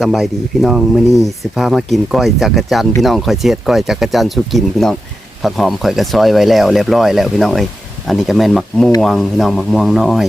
สบายดีพี่น้องมื้อนี้สิพามากินก้อยจักรจันพี่น้องข่อยเชียดก้อยจักรจันทร์สุกินพี่น้องผักหอมข่อยก็ซอยไว้แล้วเรียบร้อยแล้วพี่น้องเอ้ยอันนี้ก็แม่นมักม่วงพี่น้องหมักม่วงน้อย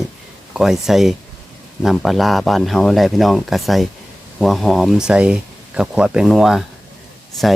ก้อยใส่น้ำปลาร้าบ้านเฮาอะไรพี่น้องก็ใส่หัวหอมใส่กระขวดแป้งนัวใส่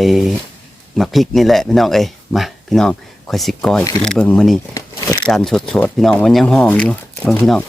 หมักพริกนี่แหละพี่น้องเอ้ยมาพี่น้องข่อยสิก้อยกินให้เบิ่งมื้อนี้จักรจันสดๆพี่น้องมันยังห้องอยู่เบิ่งพี่น้อง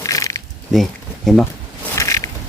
นี่เห็นบ่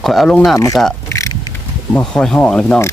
ข่อยเอาลงน้ำมันก็ บ่ค่อยห้องเลยพี่น้อง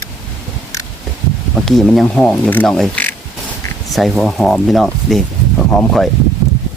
เมื่อกี้มันยังห้องอยู่พี่น้องเอ้ยใส่หัวหอมพี่น้องดิหัวหอมข่อย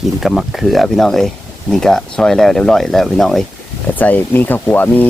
กินกับมะเขือพี่น้องเอ้ยนี่ก็ซอยแล้วเรียบร้อยแล้วพี่น้องเอ้ยก็ใส่มีข้าวขัวมี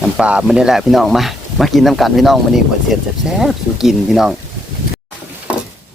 น้ำปลามันนี่แหละพี่น้องมามากินน้ำกันพี่น้องวันนี้ขวดเสียดแซ่บๆสู่กินพี่น้อง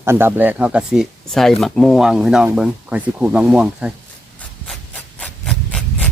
อันดับแรกเขาก็สิใส่หมักม่วงพี่น้องเบิ้งข่อยสิขูดหมักม่วงใส่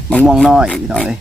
หมักม่วงน้อยพี่น้องเอ้ย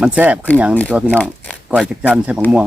มันแซ่บขึ้นอหย่างนี้ตัวพี่น้องก้อยจักจันใส่ผักม่วง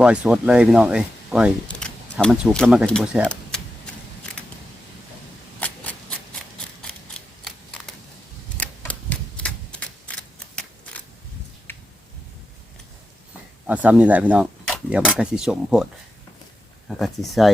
ก้อยสดเลยพี่น้องเอ้ยก้อยถ้ามันสุกแล้วมันก็สิบ่แซ่บเอาซ้ำนี่แหละพี่น้อง เดี๋ยวมันก็สิสมโพดแล้วก็สิใส่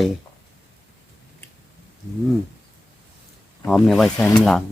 หอมเนี่ยไว้ใส่น้ำหลัง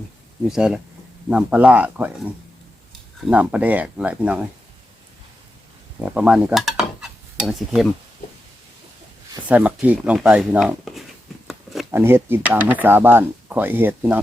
อยู่ใส่ละ น้ำปลาข่อยนี่น้ำปลาแดกอะไรพี่น้องเอ้ยแต่ประมาณนี้ก็เดี๋ยวมันสิเค็มใส่หมักพริกลงไปพี่น้อง อันนี้เฮ็ดกินตามภาษาบ้านข่อยเฮ็ดพี่น้อง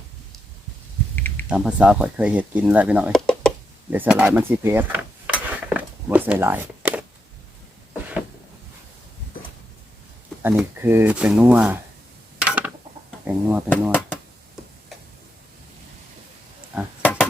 ตามภาษาข่อยเคยเฮ็ดกินแล้วพี่น้องเอ้ยเดี๋ยวใส่ลายมันสิเผ็ดบ่ใส่ลาย อันนี้คือเป็นนัวเป็นนัวเป็นนัว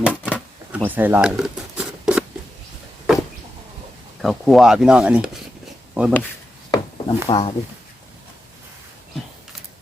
อะใส่สักนิดบดใส่ลายข้าวคั่วพี่น้องอันนี้ โอ้ยเบิ้งน้ำปลาดิ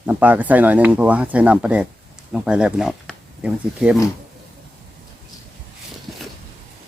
น้ำปลาก็ใส่หน่อยหนึงเพราะว่าใส่น้ำปลาแดกลงไปแล้วพี่น้องเดี๋ยวมันสิเค็ม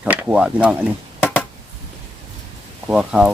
ข้าวคั่วพี่น้องอันนี้คั่วเขา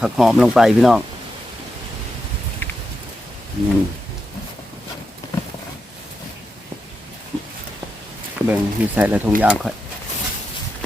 ผักหอมลงไปพี่น้องนี่เบิ่งมีใส่ละทงยางค่อย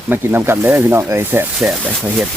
มากินน้ำกันเลยพี่น้องเอ้ยแสบแสบได้ค่อยเห็ด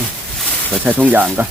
ค่อยใช้ทงยางก็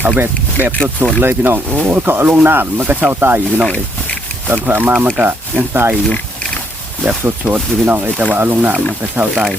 เอาแบบแบบสดๆเลยพี่น้อง โอ้เขาเอาลงน้ำมันก็เช่าตายอยู่พี่น้องเอ้ยตอนข่อยเอามามันก็ยังตายอยู่ แบบสดๆอยู่พี่น้องเอ้ยแต่ว่าเอาลงน้ำมันก็เช่าตาย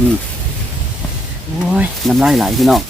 อืมโอ้ยน้ำลายไหลพี่น้อง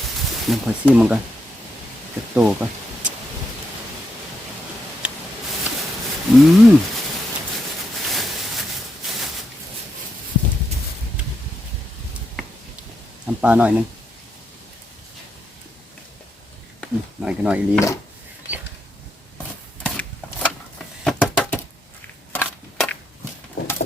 น้ำพอซี่มันก็จะโตก็อืม น้ำ ปลาหน่อยหนึงหน่อยก็หน่อยอีลีเลย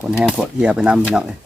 คนแห้งขวดเฮียไปน้ำพี่น้องเลย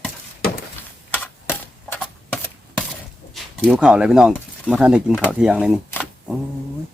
หิวข้าเลยพี่น้องเมื่อท่านได้กินข้าวเที่ยงเลยนี่อ้ย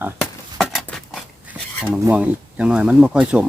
อะใส่มกม่วงอีกจังหน่อยมันไม่ค่อยสม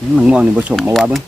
หนังม่วงนี่ผสมมาว่าเบิ้ง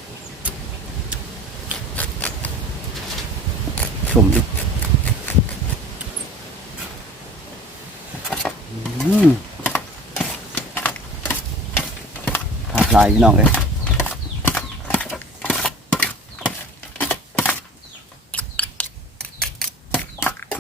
ชมดูอืมขาดลายพี่น้องเลย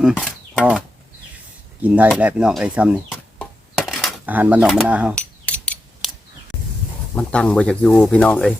อืมพอกินได้แล้วพี่น้องเอ้ซ้ำนี่อาหารมันดอกมันนาเฮา มันตั้งบ่จากอยู่พี่น้องเอ้ย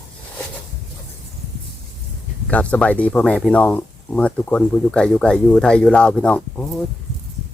กับสบายดีพ่อแม่พี่น้อง เมื่อทุกคนผู้อยู่ไกลอยู่ไกลอยู่ไทยอยู่ลาวพี่น้องโอ้ย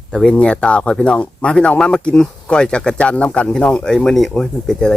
แต่เวนแง่ตาคอยพี่น้อง มาพี่น้องมามากินก้อยจักระจันน้ำกันพี่น้องเอ้ยมื้อนี้โอ้ยมันเป็นจะไร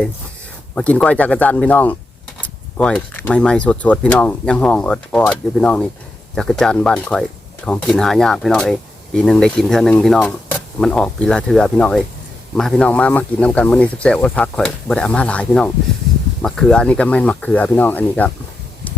มากินก้อยจักระจันพี่น้องก้อยใหม่ๆสดๆพี่น้องยังห้องอดๆอยู่พี่น้องนี่จักระจันบ้านข่อยของกินหายากพี่น้องเอ้ยปีหนึ่งได้กินเท่านึงพี่น้อง มันออกปีละเทือพี่น้องเอ้ย มาพี่น้องมามากินน้ำกันมื้อนี้แซ่บๆโอ้ยพักข่อยบ่ได้อามาหลายพี่น้องมะเขืออันนี้ก็แม่นมะเขือพี่น้องอันนี้ก็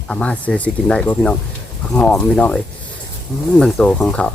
อามาซื้อสิกินได้บ่พี่น้องผักหอมพี่น้องเอ้ยอืมเบิ่งโตของเขา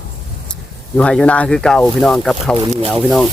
อยู่ไห้อยู่นาคือเก่าพี่น้องกับเขาเหนียวพี่น้อง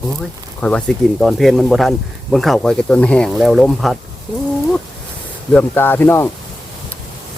โอ้ยข่อยว่าสิกินตอนเพลนมันบ่ทันเบิ่งข้าข่อยก็จนแห้งแล้วล้มพัดเหลื่อมตาพี่น้อง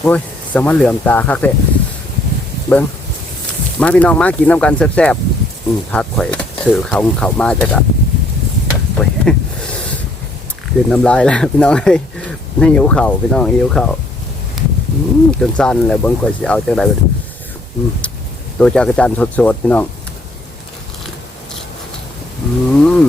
โอ้ยสมันเหลื่อมตาคักเด้เบิ่งมาพี่น้องมากินน้ำกันแซ่บๆ พักข่อยสื่อเขาเขามาจะกะโอ้ยเดืนน้ำลายแล้วพี่น้องให้ให้หิวเข่าพี่น้องหิวเข่าจนสั้นแล้วบางข่อยสิเอาจากไหนตัวจากรจันสดๆพี่น้อง อืม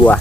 บัว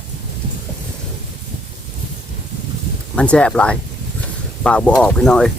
มันแซ่บหลาย ปากบ่ออกพี่น้องเอ้ย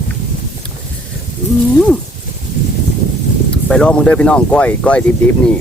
ไปรอบมึงเด้อพี่น้องก้อยก้อยดิบๆนี่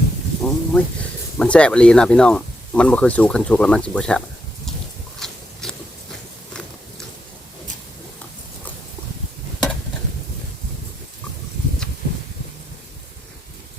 มันแซ่บอีหลีนะพี่น้อง มันบ่เคยสูคันสุกแล้วมันสิบ่แซ่บ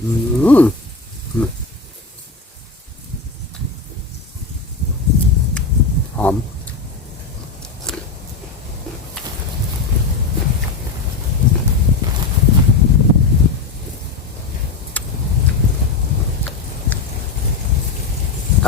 อืม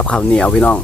กับข้าวเหนียวพี่น้อง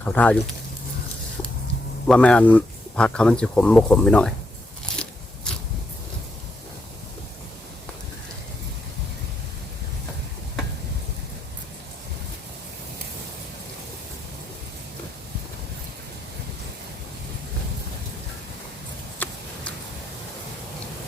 เขาท่าอยู่ ว่าแม่นพักเขามันจะขมบ่ขมพี่น้องเอ้ย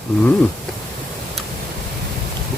อืม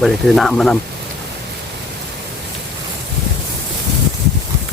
บริ คือน้ำมานำ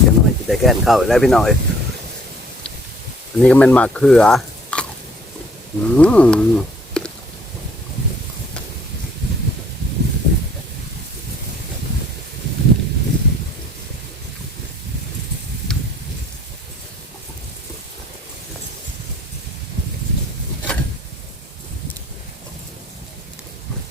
เดี๋ยวหน่อยจะได้แก้นเข้าแล้วพี่หน่อย อันนี้ก็เป็นหมากเขือ อืม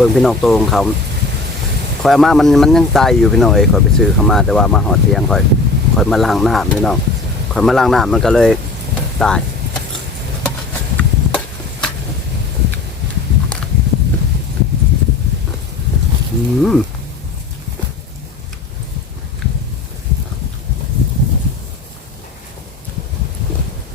บิ่งพี่น้องโตของเขาคอยมามันมันยังตายอยู่พี่น้องเอ้ยคอยไปซื้อเขามาแต่ว่ามาหอดเทียงคอยคอยมาล้างน้ำพี่น้องคอยมาล้างน้ำมันก็เลยตายอืม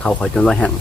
เขาคอยจนว่าแห้ง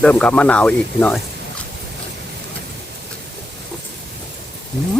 เริ่มกลับมาหนาวอีกหน่อย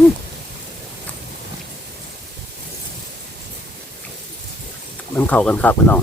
มมันเข้ากันครับพี่น้อง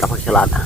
กับผักฉลาดนะ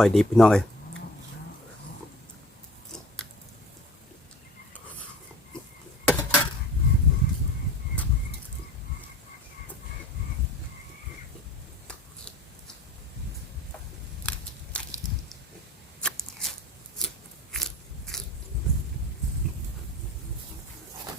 ก่อยดิบพี่น้องเอ้ย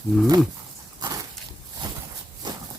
อืม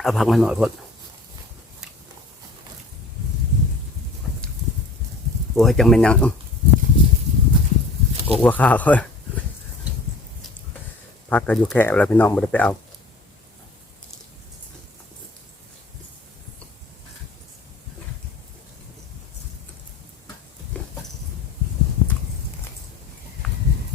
เอาพักมาหน่อยพด โอ้ยจังเป็นยังกกว่าข้าวเขาพักกันอยู่แค่แล้วพี่น้องไม่ได้ไปเอา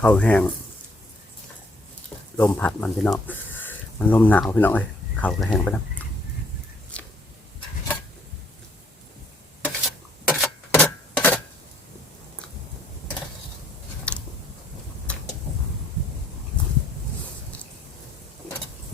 ข้าวแห้ง ลมผัดมันพี่น้อง มันลมหนาวพี่น้องเอ้ยข้าก็แห้งไปแล้ว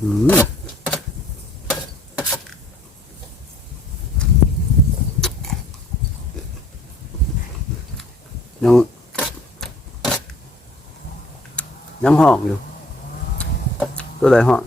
อืมยังยังห้องอยู่ ตัวไหนห้อง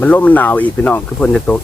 มันล่มหนาวอีกพี่น้องคือเพนจะตก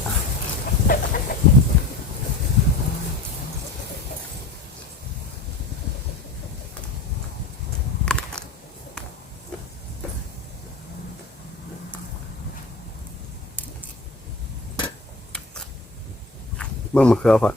บิ่งมะเขือก่อน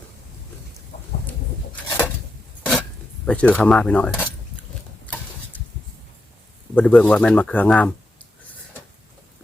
ไปชื่อขามาพี่น้อยบไดเบิ่งว่าแม่นมะเขืองาม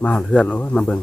มาเพื่อนโอ้ยมาเบิ่ง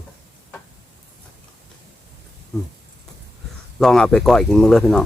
ลองเอาไปก่อยกินมึงเลยพี่น้อง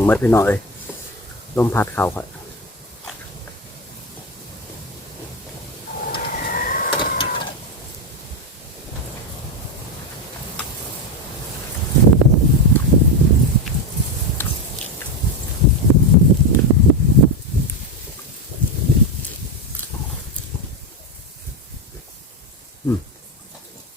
งหมดพี่น้องเอ้ยลมพัดเข่าครับ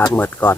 พักหมดก่อน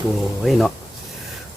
โอ้ยเนาะ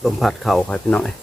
ลมพัดเข่าครับพี่น้องไอ้ย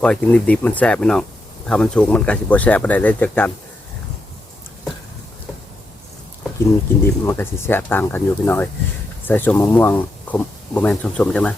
ก้อยกินดิบๆมันแสบพี่น้องถ้ามันสูงมันก็สิบแสบไปได้เลยจากจันกินกินดิบมันก็สิแสบต่างกันอยู่พี่น้องไอ้ยใส่สมมะม่วงคมบะแมนสมๆจังนะ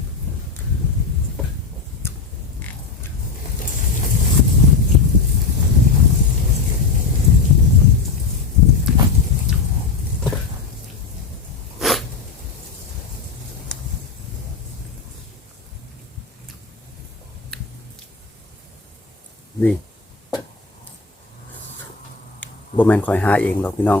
บ่แมนคอยหาเองหรอกพี่น้อง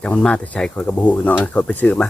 จังมันมาแต่ใช้คอยกับบูพี่น้องเขาไปซื้อมา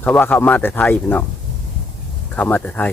เขาว่าเขามาแต่ไทยพี่น้องเขามาแต่ไทย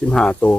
สิบห้าตัว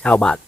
เช่าบาท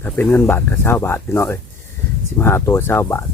ถ้าเป็นเงินบาทก็เช่าบาทพี่น้องเอ้ยสิบห้าตัวเช่าบาท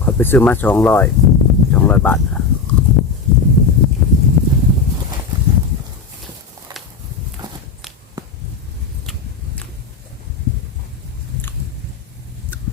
เขาไป ซื้อมาสองร้อยสองร้อยบาท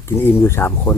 กินอิ่มอยู่สามคน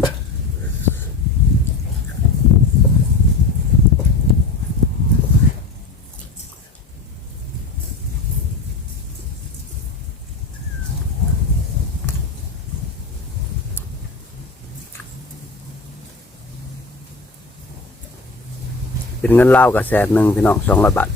เป็นเงินเล่าวกับแสนหนึ่งพี่น้องสองร้อยบาท